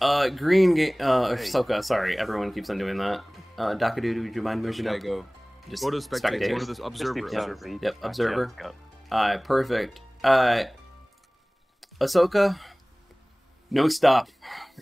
Uh, green game. Uh, Hey. Ahsoka. Sorry, everyone keeps on doing that. Uh, Dakadudu, would you mind moving should I up? go? Just Go to spectators. Go to spectators. this observer. Just observer. be Yep, observer. yeah. Uh, perfect. Uh, Ahsoka. No stop.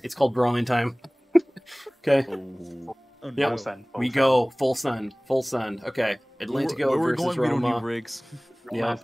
It's called brawling time. okay, Oh, Yep. no. Full send, full we send. go full send, full send. Okay, Where, Atlantico where we're versus going, we don't need rigs. Yeah,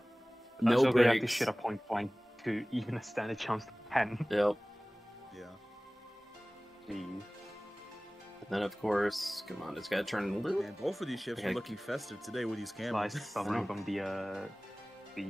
no so they have to breaks. shit a point blank to even stand a chance to pen. Yep. Yeah. And then of course, come on, it's gotta turn a little. Man, both of these ships Okay. are looking festive today with these cameras. Nice suffering from the uh, the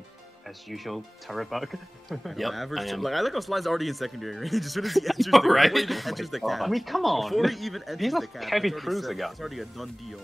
as usual turret bug. Yep, average I am. Like I like how Slide's already in secondary range as soon as he enters know, the right? before he even Oh my enters the God. cap. I mean, come on. Before he even enters These the cap, heavy it's already cruiser set. guns. It's already a done deal.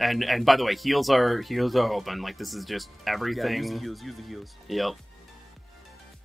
And and by the way, heels are heels are open. Like this is just Yeah, everything. use the heals. Use the heels. Yep.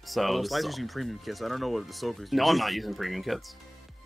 So Although this Slide's is all- using premium kits. I don't know what the Soka's no, I'm not using premium kits.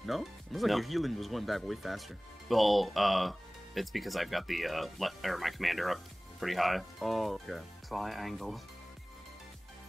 No, it looks like No. your healing was going back way faster. Well, uh, it's because I've got the uh, le- or my commander up pretty high. Oh, okay. Fly angle.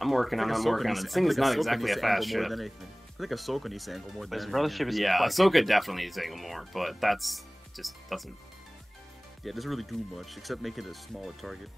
I'm working on. it, I'm Ahsoka working on it. This thing is not Ahsoka exactly a fast angle more ship. than anything. I think Ahsoka needs to angle more than This anything. ship is Yeah, quite- Ahsoka definitely needs to angle more, but that's just doesn't. Yeah, it doesn't really do much except make it a smaller target.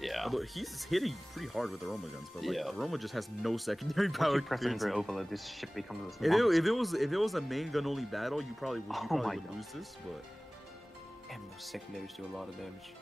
Yeah. Although he's hitting pretty hard with the Roma guns, but like Yeah. Roma just has no secondary Once power. you press experience. enter overload, this ship becomes a If it, if it was if it was a main gun only battle, you probably would you Oh probably would God. lose this. But Damn, those secondaries do a lot of damage.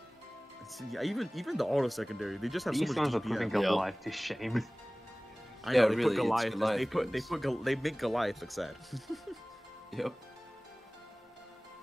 it's, yeah, even even the auto secondary, they just have These so guns much are putting DPM. Yep. Goliath to shame. I Yeah, they really, put Goliath. Goliath they put they put Gol- they make Goliath look sad. Yep.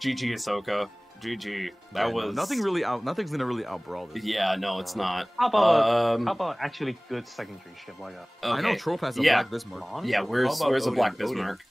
GG Ahsoka. GG. That Yeah, no, was nothing really out. Nothing's gonna really outbrawl this. Yeah, no, it's Uh, not. How about Um, how about actually good secondary ship like that? I know okay. Trope has a Yeah. black Bismarck. Blonde? Yeah, where's where's the Odin? Black Odin. Bismarck?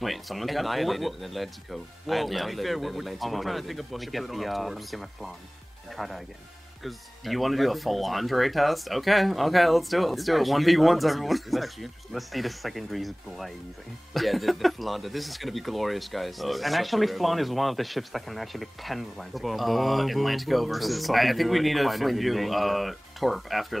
Wait, someone's got it? Annihilated in Atlantico. Well, to be fair, we're- we're- we're trying to think of Let a me ship get the uh, let me get my flan. and Try that again. Because You want to do a Flandre test? Okay, okay, let's do it. Let's do it. One v one ones, everyone. It's actually interesting. Let's see the secondaries blazing. Yeah, the, the Flander. This is gonna be glorious, guys. Oh, And actually, rare Flan is one of the ships that can actually pen Atlantic. Uh, Atlantico versus. I, I think we need to quite flame do danger. uh, Torp after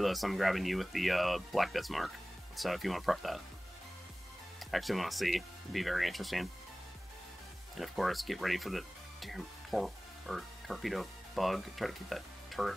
this. I'm grabbing you with the uh, Black mark. So if you want to prep that, I actually want to see. It'd be very interesting. And of course, get ready for the damn tor- or torpedo bug. Try to keep that turret.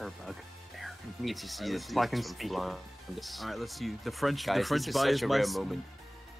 Oh, Turbug. there. need to see Alright, this let's see. I can from speak. Flanders. All right, let's see. The French, Guys, the French this is bias such a rare moment.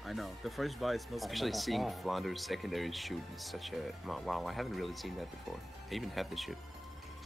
I know the French bias smells. Actually, seeing Flanders secondary shoot is such a wow, wow. I haven't really seen that before. I even have the ship.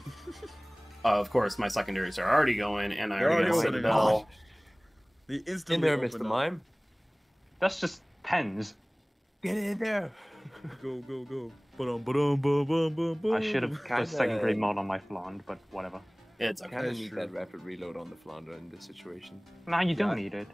Uh, of course, my secondaries are already going, and I They're already got already opening Citadel. the In there, Mr. up. Mime. That's just pens. Get in there. Go go go. Ba-dum, ba-dum, ba-bum, bum, I should have bum. put Kinda- a secondary mod on my flan, but whatever. It's I kind of need true. that rapid reload on the Flander in this situation. Now you don't need it.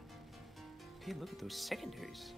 Hey, look at those secondaries.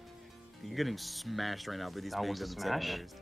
You're getting smashed right now by these That main was a guns and secondaries.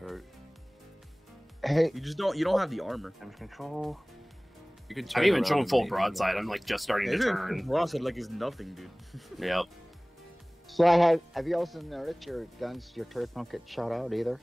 Hurt. Hey, You just don't. You don't have the armor. Damage control. You can I'm even around showing full broadside. I'm like just starting to turn. Ross said like it's nothing, dude. Yep. so I have. Have you also noticed your guns, your turret don't get shot out either?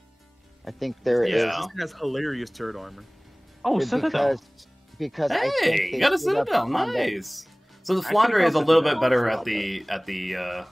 I think there is Yeah. This thing has hilarious turret armor. Oh, It's Citadel. Because because I think Hey, they you got a split up Citadel. the combat. Nice. So the Flandre is a little bit better at the at the uh,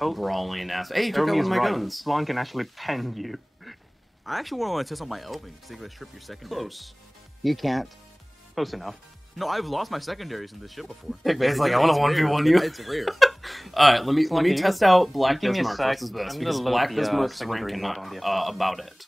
Oh, brawling aspect. Hey, you took out one of my right. guns. Flan can actually pen you. I actually want to test on my Elbing. So they can strip your secondary. Close. You can't. Close enough. No, I've lost my secondaries in this ship before. Big Bane's like, I want to rare. one v one you. It's rare. All right, let me It's let like me you- test out Black give Bismarck versus this I'm because gonna load Black the, uh, Bismarck's ranking mod uh, about it.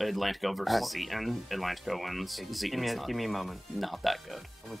Atlantico versus Uh, Zeton. Atlantico wins. Okay, give me a, not, give me a moment. not that good. I'm with-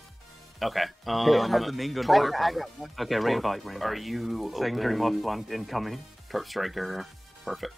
Okay. I don't have the Um, main gun I, firepower. I got one. Okay, reinvite, reinvite. are you secondary mod open? Flan incoming? Torp Striker. Perfect.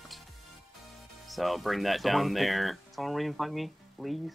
So bring that Someone down pick- there. Someone reinvite me, please.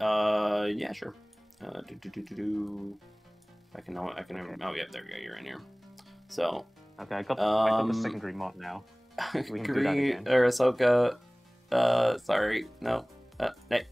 Uh, yeah, sure. Uh, do, do, do, do, do. I can, I can, oh, yeah, there you go, you're in here. So, Okay, I got, I got the Um, secondary mod now. We can do that again. or Ahsoka, uh, sorry, no, uh, nay.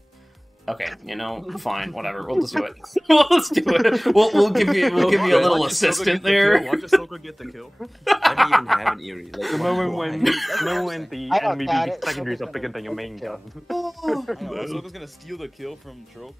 Okay, you know, fine, whatever. We'll just do it. we'll just do it. We'll, we'll give you, we'll give you a little assistant the there. Watch Ahsoka get the kill. I don't even have an Erie. Like, The moment why? when, the moment when the enemy doubt it. secondaries are bigger than your main kill. gun. I Ahsoka's gonna steal the kill from Trope.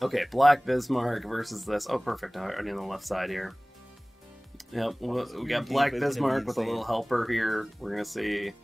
Okay, Black Bismarck versus this. Oh, perfect. Already on the left side here. Yep, we, we got Black is gonna be Bismarck with a little helper here. We're gonna see.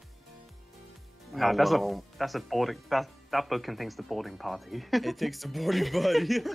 No, oh, that's a well- that's a boarding that that book contains the boarding party. It takes the boarding buddy.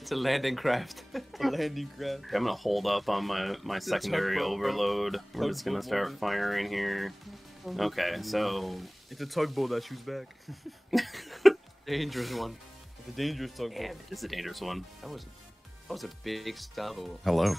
It's a landing craft. a landing craft. I'm gonna hold up on my my It's secondary tugboat, bro. overload. We're just gonna start moment. firing here. Okay, so It's a tugboat that shoots back. Dangerous one. It's a dangerous tugboat. Damn, this is a dangerous one. that was that was a big salvo. Hello.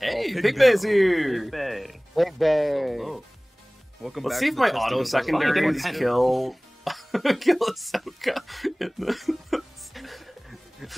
Hey, Oh, Big Pigback. Bay's here. Bay. Big Bay. Oh, Welcome Let's back see if my auto secondary the- secondaries Fucking kill kill Ahsoka. in the-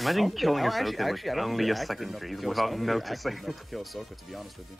Imagine killing I a don't Ahsoka actually, with don't only think a they're active enough to secondaries without Ahsoka. I don't think they're noticing. to kill Ahsoka, to be honest with you.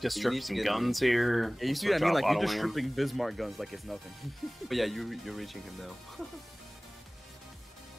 Just You strip need to some get- guns here. Yeah, you see what I mean? Like, you're just auto aim. stripping Bismarck guns like it's nothing. but yeah, you you're reaching him now.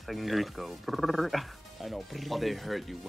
Secondaries go. brrrr. I know. oh, they hurt you.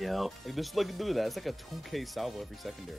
Yep. Like, just look, look at that. It's like a 2k salvo every secondary.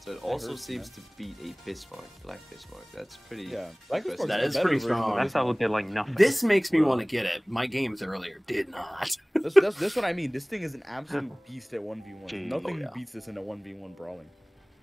Hit. so it also hurts, seems man. to beat a Bismarck, Black Bismarck. That's pretty. Yeah. Black impressive. Bismarck's That the is better pretty strong. That's Bismarck. how did like nothing. This makes me want to get it. My games earlier did not. That's, that's, that's what I mean. This thing is an absolute beast at 1v1. Gee. Nothing Oh, yeah. beats this in a 1v1 brawling.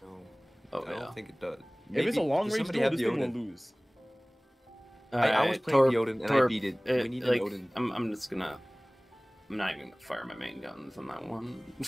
No, Oh I yeah. don't think it does. if it's a long range somebody duel, have this the thing will Odin? lose. I, I was playing Torp- the Odin and I beat it. uh, we need like, an Odin. I'm, I'm just gonna. I'm not even gonna fire my main guns on that one.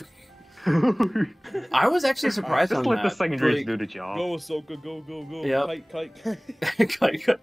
I was actually surprised Just on let the that. secondaries Like- do the job. Go, Ahsoka, go, go, go. Yep. Kite, kite, kite. Like,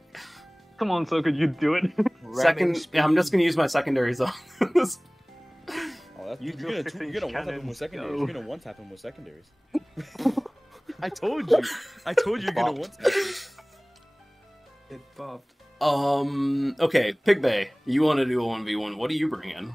Come on, so could you do it? second, yeah, I'm just gonna use my secondaries on this. Oh, that's, You you're gonna, two, you're gonna one tap him with secondaries. go. You're gonna one tap him with secondaries. I told you. I told you you're gonna Bopped. one tap him. It popped. Um. Okay, Pig Bay. You want to do a one v one? What do you bring in?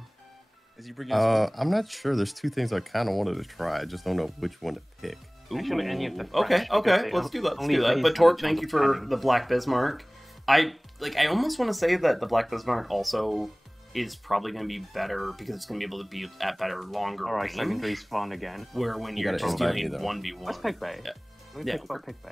Is he bringing? Uh, I'm not sure. There's two things I kind of wanted to try. I just don't know which one to pick. Actually, any of the Okay, okay, let's do that. Let's do that. But Torque, thank you for cannon. the Black Bismarck. I like. I almost want to say that the Black Bismarck also is probably going to be better because it's going to be able to be at better, longer All right, range. secondaries fun again. Where when You you're gotta just invite doing one v one. Let's pick Bay. Yeah. Let me Yeah, think about pick Bay.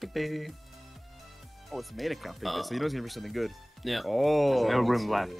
Pig Bay. Oh, it's made account pick Uh, so you know it's gonna be something good. Yeah. Oh, no room left.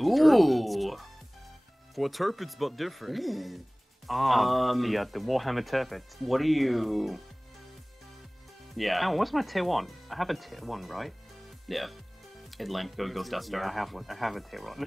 Ooh. For Tirpitz, but different. Ah, Um, the uh, the Warhammer Turpit. What do you? Yeah. Oh, what's my tier one? I have a tier one, right? Yeah. Atlantico goes Death Yeah, I Star. have one. I have a tier one.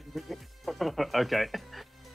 okay.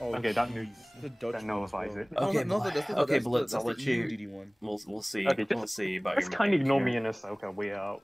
Oh, Okay, that jeez. knew- The Dutch that nullifies it. Okay, no, no, that's the, okay, that's Blitz, the, I'll that's let you- EUDD one. We'll we'll see. Okay, we'll see about Let's your. kind of rank ignore here. me and Ahsoka. We are,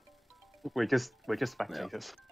we're just we're just spectators.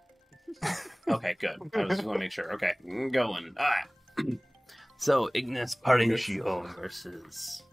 Okay, good. I just want to make sure. Okay, mm, going. Ah. so Ignis Purgatio versus.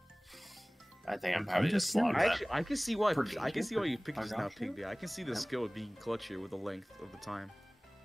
I think I'm probably I'm just just- I actually, I can see why. Purgation? I can see why you picked this now, Purgation? Pig I can see the Yep. skill being clutch here with the length of the time.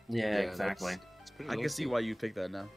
Yeah, Yeah, exactly. it's pretty I can see why you picked that now.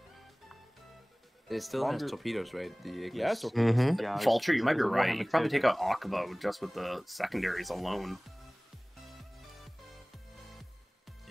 It still Longer- has torpedoes, right? The Ignis. Yeah, so Mm-hmm. Yeah, Vulture, you might be right. Warhammer You probably take out Akabo just with the secondaries alone.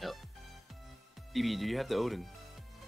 Yep. BB, do you have the Odin?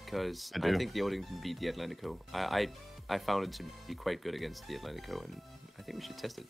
Because I I, think the Odin can beat the Atlantico. I, I I found it to be quite good against the Atlantico, and I think we should test it.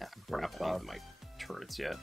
Yeah, we're not playing with my turrets yet.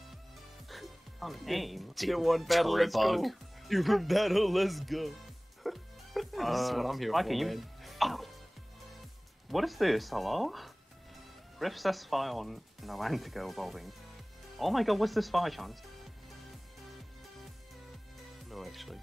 On aim. Tier one battle, Turret let's go. bug. Tier one battle, let's go. this is what I'm here uh, Mikey, for, you- man. Oh. What is this? Hello? Rift says fire on Atlantico evolving. Oh my god, what's this fire chance? No, actually,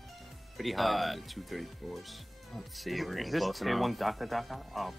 pretty high Uh, on the two thirty fours. Let's see, we're Is getting this close enough. one Daka Daka? Oh,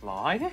slide?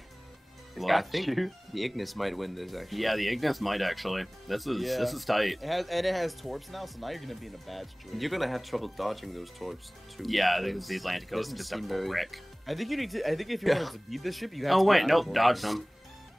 Well, I think you. the Ignis might win this actually. Yeah, the Ignis might actually. This is Yeah. this is tight. It has and it has torps now, so now you're gonna be in a bad situation. You're gonna have trouble dodging those torps too. Yeah, the, because the it Atlantico is just a very- brick. I think you need to. I think if you Yeah. wanted to beat this ship, you have. To oh to wait, get nope, torps. dodged them.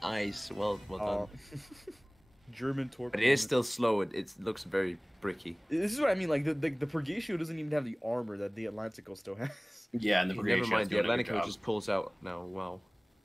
Nice, well, well done. German torp. but it is still slow. It, it looks very bricky. This is what I mean. Like the the, the Purgatio doesn't even have the armor that the Atlantico still has. Yeah, and the Never Brigade's mind, the doing a good Atlantico just pulls out now. Wow.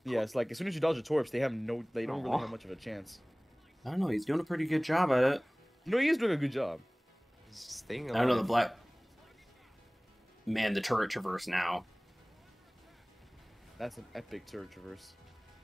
yeah, it's like as soon as you dodge the torps, they have no. They don't really have much of a chance. I don't know. He's doing a pretty good job at it. No, he is doing a good job. He's staying I don't know the black. Man, the turret traverse now. That's an epic turret traverse.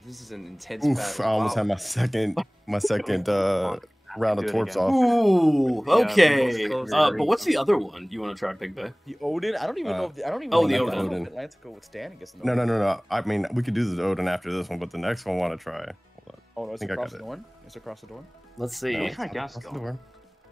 This is an intense Oof! battle. I almost Wow. had my second, my second uh round of it torps off. Ooh, okay. most Uh, but what's the other one you want to try, Big Bay? The Odin? I don't even Uh, know. If the, I don't even oh, know the Odin. don't know Odin. if Atlantico would stand against the No, no, no, no. I mean, we could do the Odin after this one, but the next one I want to try. Hold on. Oh no, it's think I across got the it. door. It's across the door. Let's see. Yeah, try That's the door.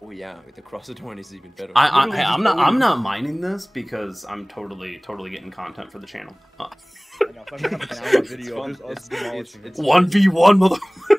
Oh yeah, with the crosser one is even better. I, I, hey, I'm not. I'm not minding this because I'm totally, totally getting content for the channel. Uh, I know, have video, fun. of just us It's- demolishing. One v one, mother.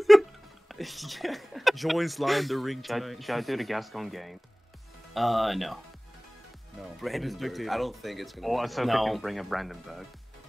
yeah. Join slime the ring Should I, tonight. should I do the Gascon game? Uh, no. No, Brandenburg. I don't think it's gonna. Or be so No. can bring a Brandenburg.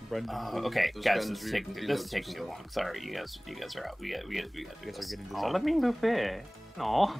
Brendan, Uh, okay, Those guys, guns this is re- taking really this is taking too long. Sorry, you guys, you guys are out. We got, we got, we got to do guys are this. getting Oh, let me move here. No.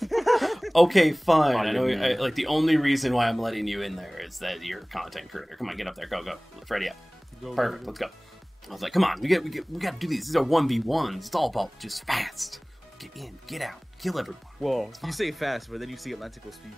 Okay, fine. Oh, I know. I, like the only reason why I'm letting you in there is that you're a content creator. Come on, get up there. Go, go. Freddy up. Go, go, Perfect. go. Let's go. I was like, come on, we get, we get, we got to do these. These are one v ones. It's all about just fast. Get in, get out, kill everyone. Well, you say fast, but then you see Atlantico speed.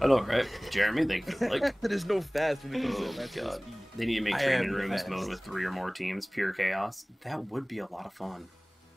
I know, right? Jeremy, they could, like There's no fast when it comes to Oh, Atlantico God. speed. they need to make I training am rooms fast. mode with three or more teams, pure chaos. That would be a lot of fun.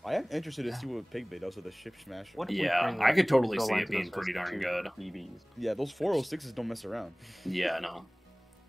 I am interested to see what Pig Bay does with the ship smasher. What Yeah, bring, I could totally see it being pretty darn good. DBs? Yeah, those 406s don't mess around. Yeah, no.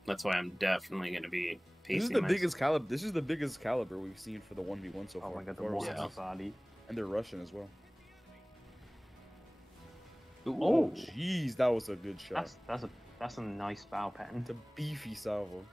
That's why I'm definitely going to be pacing This is the my- biggest caliber. This is the biggest caliber we've seen for the 1v1 so oh far. Oh my god, the 406s. Yeah. Warsaw body. And they're Russian as well. Ooh. Oh, jeez, that was a good shot. That's that's a that's a nice bow pen. It's a beefy salvo.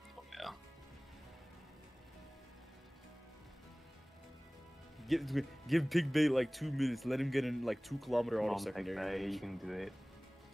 Give, give Pig Bay like two minutes. Let him get in like two kilometer auto on, Peg secondary. Bay, you can do it.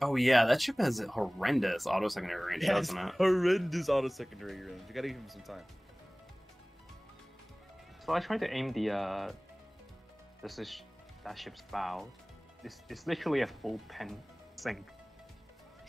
Oh yeah, that ship has horrendous auto secondary range, Yeah, it's doesn't it? horrendous auto secondary range. You gotta give him some time. So I tried to aim the uh, this is that ship's bow. It's it's literally a full pen sink.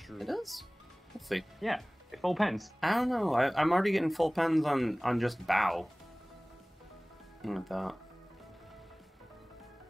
True. It is. Let's see. Yeah, it full pens. I don't know. I, I'm already getting full pens on on just bow. With that.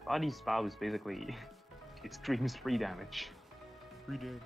Body's bow is basically it screams free damage. Free damage.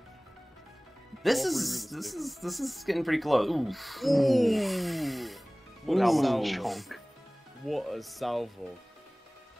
This All is this is this is getting pretty close. Ooh. Ooh. What a Ooh. a chunk. What a salvo.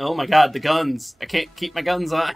Oh my god, the guns! I can't keep my guns on.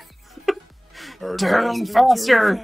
Turn faster!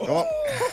Oh,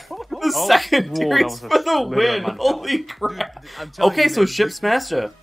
oh. The Oh, secondaries whoa, that was a for the win! Holy crap! I'm Okay, you, so man, ship this- smasher.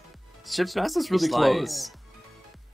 Ship really Slide. close.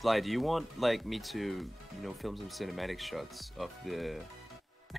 Sly, do you want like me to, you know, film some cinematic shots of the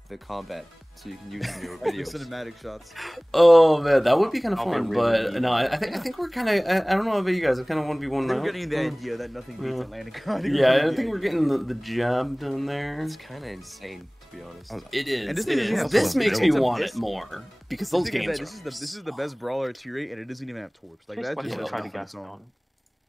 the combat so you can use in your All videos? cinematic shots. Oh man, that would be kind of I'll fun. really But neat. no, I, I think I think we're kind of. I, I don't know about you guys. I'm kind of want to be one We're getting the Mm. idea that nothing beats Yeah. Atlantic. I think we're Yeah, getting I the think we're getting the, the job done there. It's kind of insane, to be honest. Oh, It is. And this it doesn't is. This torps. makes me want it more because those thing is games. that this is the are- this is the best brawler tier eight, and it doesn't even have torps. Like Just that just it has try to enough on its own. Gascon.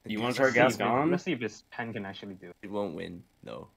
You want to try Let's see if- Gascon? Let's see if this pen can actually do it. It won't win, no.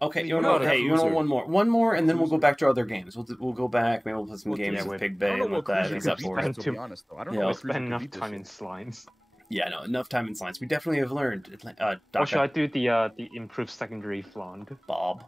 Okay, I mean, you what want? Hey, you want one more? One more, and then we'll go back to other games. We'll we'll go back. Maybe we'll play some Well, games yeah, with wait. Pig I Bay don't know and what what that Cruiser he's up for. that, for. to be honest, though. I don't Yeah, know let's Spend enough time in slimes. Yeah, no, enough time in slimes. We definitely have learned. Atla- Uh, Or should I do the uh, the improved secondary flank? Bob,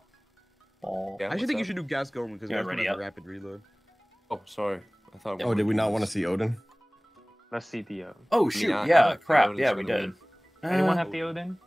Ball. Yeah, I actually think you should do gas going because Yeah, gas ready has a rapid reload. Oh, sorry. I thought. oh, did we not want to see Odin? Let's see the. Uh, Oh shoot! I- I yeah, don't crap. Yeah, we did. anyone Uh, have the Odin?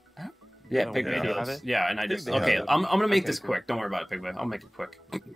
Yeah, Oh, Pig yeah. Bay You have does. Yeah, and I just Bay okay. I'm, I'm gonna make Okay, this cool. quick. Don't worry about it, Pig Bay. I'll make it quick.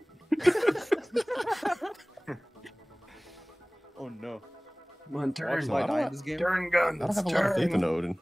Oh no! Come on, turn, Watch my die this game. turn guns. I don't have a lot of faith in turn. Odin.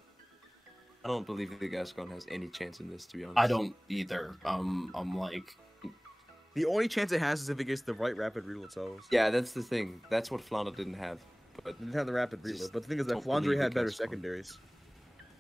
I don't believe the Gascon has any chance in this, to be honest. I don't either. Um, I'm like, The only chance it has is if it gets the right rapid reload cells. Yeah, that's the thing. That's what Flounder didn't have. But didn't have the rapid reload, but the thing is that don't Flandre had better gets one. secondaries.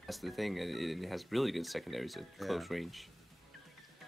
that's the thing. and It, it has really good secondaries at Yeah. close range.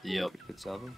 yep. Pretty good salvo.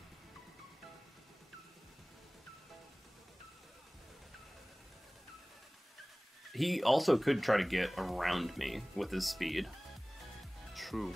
He also could try to get around me with his speed. True.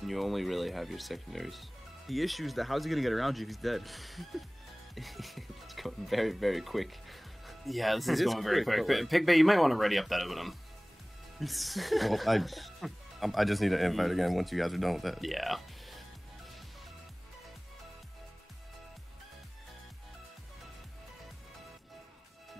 And you only really have your secondaries. The issue is that how's he gonna get around you if he's dead? It's going very, very quick. Yeah, this It is is going very quick, quick. but, like- Pig Bay, you might want to ready up that Odin. Well, I, I'm- just need an invite again once you guys are done with that. Yeah.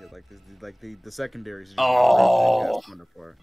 Yeah, like the like the, the secondaries. are Oh. gas gun apart.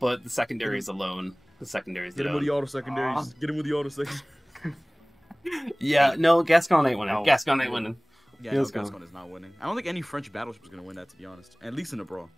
but the secondaries alone, the secondaries. Get him alone. with the auto secondaries. Aw. Get him with the auto secondaries. Yeah, no, Gascon ain't winning. No. Gascon ain't winning. Yeah, Feels no, good. Gascon is not winning. I don't think any French battleship is gonna win that, to be honest. At least in a brawl.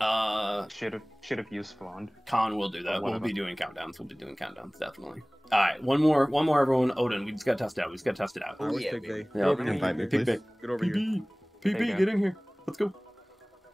Uh, Should have should have used Flan. Con will do that. We'll be doing countdowns. We'll be doing countdowns definitely. All right, one more, one more, everyone. Odin, we just gotta test it out. We just gotta test it out. Always yeah, Pig baby. Bay. Yeah. Get. Invite me, Pig please. Bay. Get over here. PB, There PB, get in here. Let's go.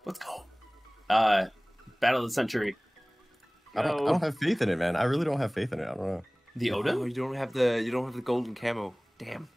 Let's go. Uh, Battle of the Century. I don't, I don't have faith in it, man. I really don't have faith in it. I don't know. The Odin? Oh, Odin. you don't have the you don't have the golden camo. Damn.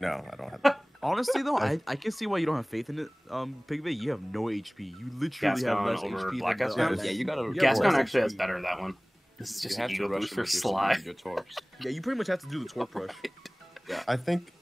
No, I don't have. Honestly though, I, I can see why you don't have faith in it. Um, Pig you have no HP. You literally Gascon have less over HP Black than Gascon? Yeah, you gotta. Yeah, Gascon less actually has HP. better that one. This is You just have an to ego rush boost for with Sly. your torps. Yeah, you pretty much have to do the torque rush. yeah, I think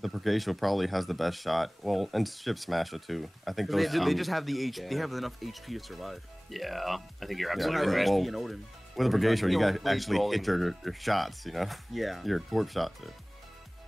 the Brigatia probably has the best shot. Well, and Ship Smasher too. I think 'Cause They, those. ju- they just have the H. They have enough HP to survive. Yeah, I think you're They Yeah, don't absolutely right. well- HP Odin. with a Brigatia, you You gotta actually hit your, your shots. You know, Yeah. your torp shots.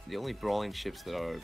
The only brawling ships that are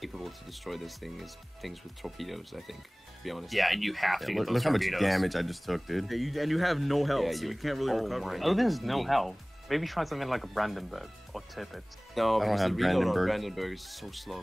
capable to destroy this thing is things with torpedoes. I think. To be honest. Yeah, and you have Yeah, to get look, those look how much damage I just took, dude. Yeah, you, and you have no health, Yeah, so you- you can't really oh recover. my it. God. Oh, there's no health. Maybe try something like a Brandenburg or Tirpitz. No, I don't because have the reload on Brandenburg. Brandenburg is so slow.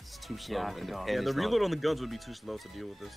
It's too slow. Yeah, and the Yeah, the is not- reload on the guns would be too slow to deal with this.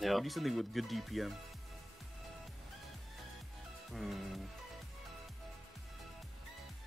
Yeah. You need something with good DPM. Hmm.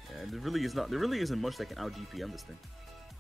Yeah, and there really is not. There really isn't much that can out DPM this thing.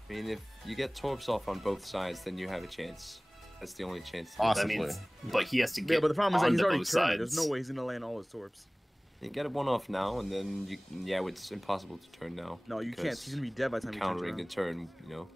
I mean, if you get torps off on both sides, then you have a chance. That's the only chance. That Possibly. means, but he has to get Yeah, but the problem is that he's already both turning. sides. There's no way he's gonna land all his torps. You get one off now, and then you yeah, it's impossible to turn now. No, you can't. He's gonna be dead by the time he turns countering a around. turn. You know.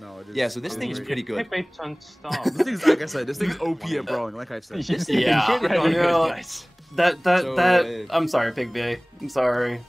No, it is. Yeah, so this thing is pretty good. Tippett turns star. This thing's like I said. This thing's OP at brawling, like I said. Yes, Yeah, you you know, guys. That that So, that. uh, I'm sorry, Pig Bay. I'm sorry.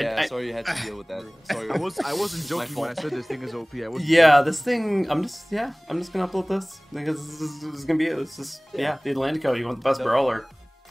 I- Yeah, I- sorry you had to deal with that. Sorry. I was I wasn't joking when I said this thing is OP. I was Yeah, this thing. I'm just yeah. I'm just gonna upload this because this is, this is gonna be it. This is yeah. The Atlantico. You want the best No. brawler,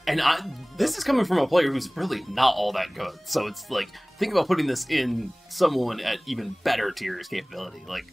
and I. This is coming from a player who's really not all that good. So it's like think about putting this in someone at even better tiers capability. Like,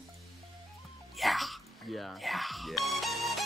yeah, Yeah. yeah. Yeah.